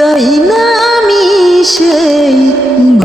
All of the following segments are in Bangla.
চাই না আমি সেই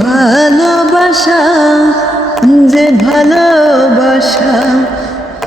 ভালোবাসা, যে ভালোবাসা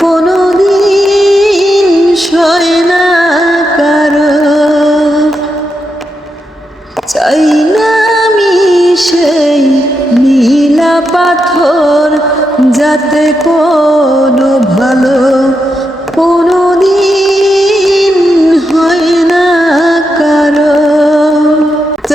কোনোদিন সয় না কারও। চাই না আমি সেই নীলা পাথর, যাতে কোনো ভালো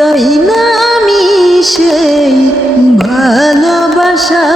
চাই না আমি সেই ভালোবাসা,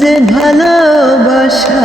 যে ভালোবাসা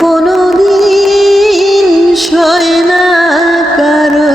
কোনো দিন সয় না কারও।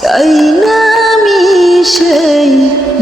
চাই না আমি সেই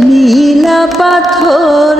নীলা পাথর,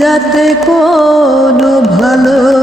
যাতে কোনো ভালো